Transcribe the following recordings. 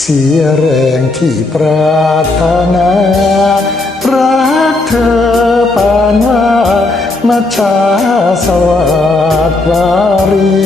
เสียแรงที่ปรารถนา รักเธอปานว่ามัจาสวัสดวารี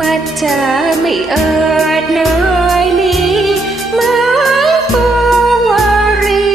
มัจาไม่อาจนายนี้หมาปองวารี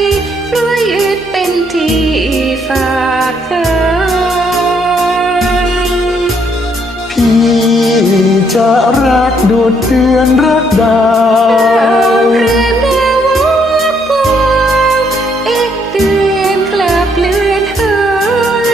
พลวยยึดเป็นที่ฝากกาย จะรักดุดเดือนรักดาวเรือนดาวปวงเอกเดือนกลับเลือนหาย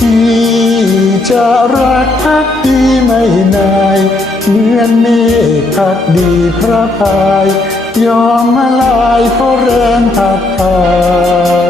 พี่จะรักพักดีไม่นายเหมือนเมฆพักดีพระพาย ยอมมาลายเพราะแรงพัดพาน้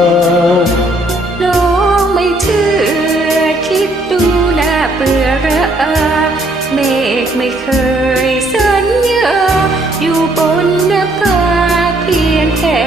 เบื่อระอาเมฆไม่เคยสัญญาอยู่บนน้าเพียงแค่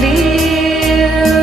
เดียว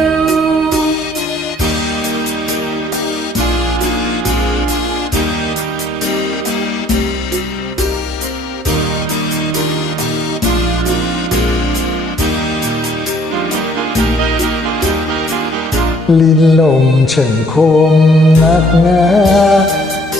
ลินลมเช่นคมนักหนา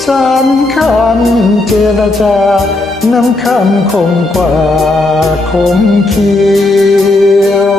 สารคันเจรจา น้ำคำคมกว่าคมเขียว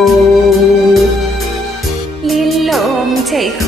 ลิ้นลมใช่ค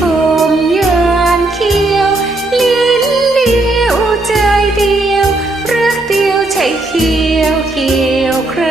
มยานเขียวลิ้นเดียวใจเดียวรักเดียวใช่เขียวเกี่ยวใคร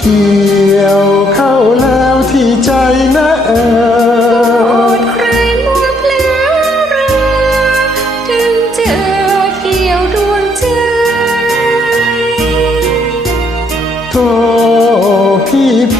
เกี่ยวเข้าแล้วที่ใจนะเอโ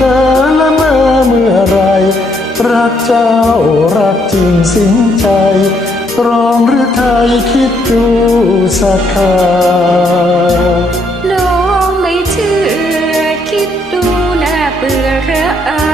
อละเมอเมื่อไร รักเจ้ารักจริงสิ้นใจตรองหรือไทยคิดดูสักคาน้องไม่เชื่อคิดดูน่าเบื่อระอา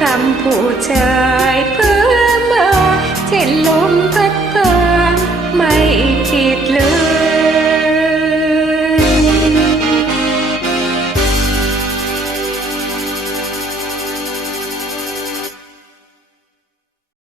คำผู้ชาย